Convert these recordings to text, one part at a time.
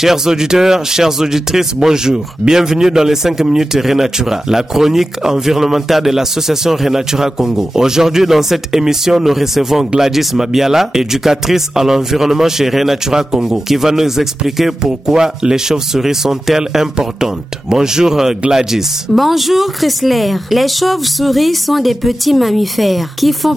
Chers auditeurs, chères auditrices, bonjour. Bienvenue dans les 5 minutes Renatura, la chronique environnementale de l'association Renatura Congo. Aujourd'hui, dans cette émission, nous recevons Gladys Mabiala, éducatrice à l'environnement chez Renatura Congo, qui va nous expliquer pourquoi les chauves-souris sont-elles importantes. Bonjour euh, Gladys. Bonjour Chrysler. Les chauves-souris sont des petits mammifères qui font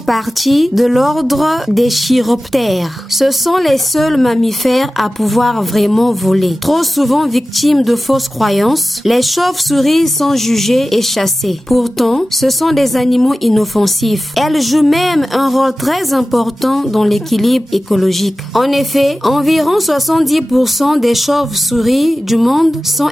partie de l'ordre des chiroptères. Ce sont les seuls mammifères à pouvoir vraiment voler Trop souvent victimes de fausses croyances, les chauves-souris sont jugées et chassées. Pourtant, ce sont des animaux inoffensifs. Elles jouent même un rôle très important dans l'équilibre écologique. En effet, environ 70% des chauves-souris du monde sont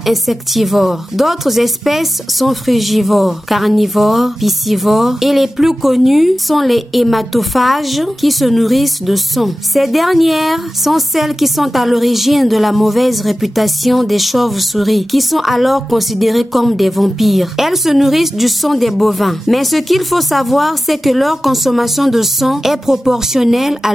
insectivores. D'autres espèces sont frugivores, carnivores, piscivores et les plus connus sont les hématophages qui se nourrissent de sang. Ces dernières sont celles qui sont à l'origine de la mauvaise réputation des chauves-souris, qui sont alors considérées comme des vampires. Elles se nourrissent du sang des bovins. Mais ce qu'il faut savoir, c'est que leur consommation de sang est proportionnelle à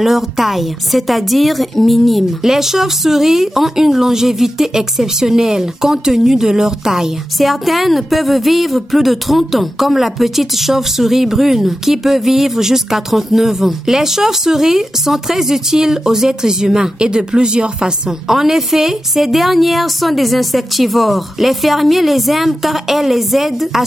leur taille, c'est-à-dire minime. Les chauves-souris ont une longévité exceptionnelle compte tenu de leur taille. Certaines peuvent vivre plus de 30 ans, comme la petite chauve-souris brune, qui peut vivre jusqu'à 39 ans. Les chauves-souris sont très utiles aux êtres humains et de plusieurs façons. En effet, ces dernières sont des insectivores. Les fermiers les aiment car elles les aident à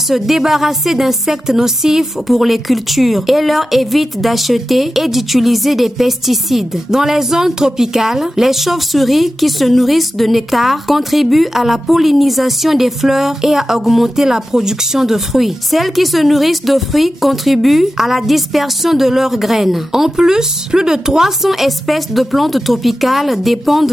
se débarrasser d'insectes nocifs pour les cultures et leur évitent d'acheter et d'utiliser des pesticides. Dans les zones tropicales, les chauves-souris qui se nourrissent de nectar contribuent à la pollinisation des fleurs et à augmenter la production de fruits. Celles qui se nourrissent de fruits contribuent à la dispersion de leurs graines. En plus, plus de 300 espèces de plantes tropicales dépendent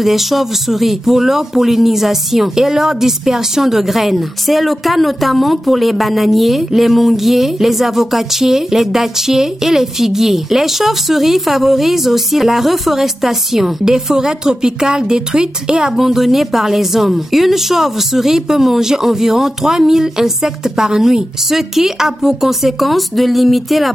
des chauves-souris pour leur pollinisation et leur dispersion de graines. C'est le cas notamment pour les bananiers, les manguiers, les avocatiers, les dattiers et les figuiers. Les chauves-souris favorisent aussi la reforestation des forêts tropicales détruites et abandonnées par les hommes. Une chauve-souris peut manger environ 3000 insectes par nuit, ce qui a pour conséquence de limiter la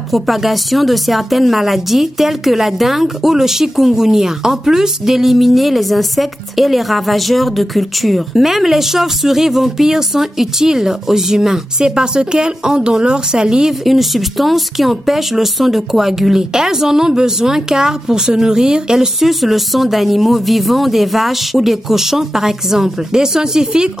propagation de certaines maladies telles que la dengue ou le chikungunya, en plus d'éliminer les insectes et les de culture. Même les chauves-souris vampires sont utiles aux humains. C'est parce qu'elles ont dans leur salive une substance qui empêche le sang de coaguler. Elles en ont besoin car pour se nourrir, elles sucent le sang d'animaux vivants, des vaches ou des cochons par exemple. Des scientifiques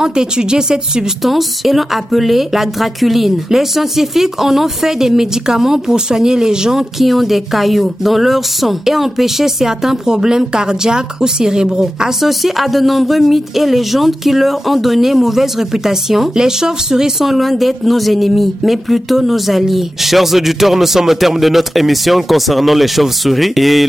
ont étudié cette substance et l'ont appelée la draculine. Les scientifiques en ont fait des médicaments pour soigner les gens qui ont des caillots dans leur sang et empêcher certains problèmes cardiaques ou cérébraux. Associés à de nombreux mythes et légendes qui leur ont donné mauvaise réputation, les chauves-souris sont loin d'être nos ennemis, mais plutôt nos alliés. Chers auditeurs, nous sommes au terme de notre émission concernant les chauves-souris et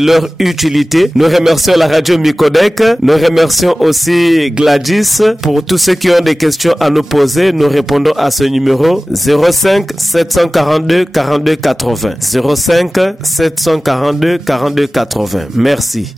leur utilité. Nous remercions la radio Micodec. Nous remercions aussi Gladys. Pour tous ceux qui ont des questions à nous poser, nous répondons à ce numéro 05 742 42 80. 05 742 42 80. Merci.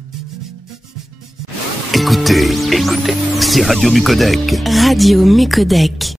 Écoutez, écoutez, c'est Radio Mucodec. Radio Mucodec.